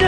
这。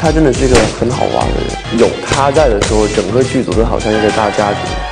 他真的是一个很好玩的人，有他在的时候，整个剧组都好像一个大家庭。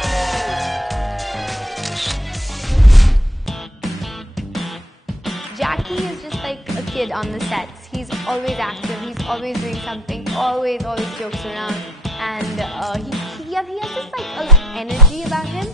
Kid on the sets. He's always active. He's always doing something. Always, always jokes around, and uh, he, he, yeah, he has just like an energy about him.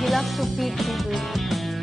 He loves to feed people.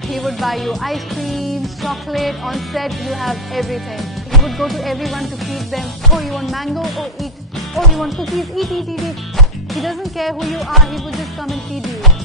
He would buy you ice cream, chocolate. On set, you have everything. He would go to everyone to feed them. Oh, you want mango? Oh, eat. Oh, you want cookies? Eat, eat, eat, eat. He doesn't care who you are. He would just come and feed you.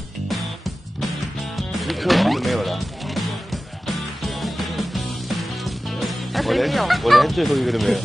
一颗是没有的。我连我连最后一个都没有。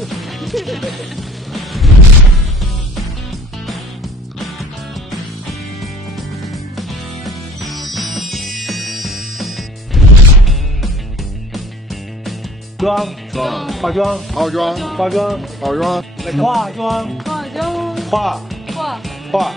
妆妆化妆化妆化妆化妆化妆化妆化化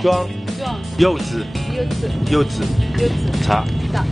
妆妆柚子柚子柚子柚子茶大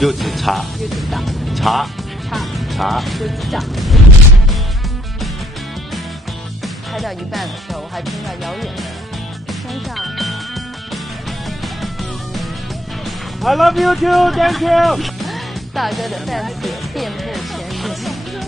柚子茶柚子大茶茶茶柚子茶。拍到一半的时候，我还听到遥远的山上。I love you too, thank you。大哥的 fans 遍布全世界。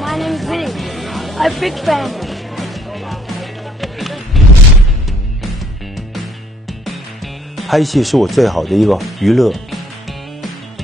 My name is Vinny. I'm big fan. 拍戏是我最好的一个娱乐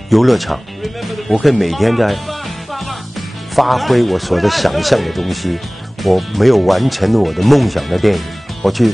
游乐场，我可以每天在发挥我所的想象的东西。我没有完成我的梦想的电影，我去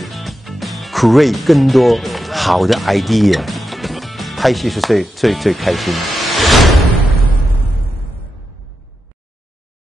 create 更多好的 idea。拍戏是最最最开心的。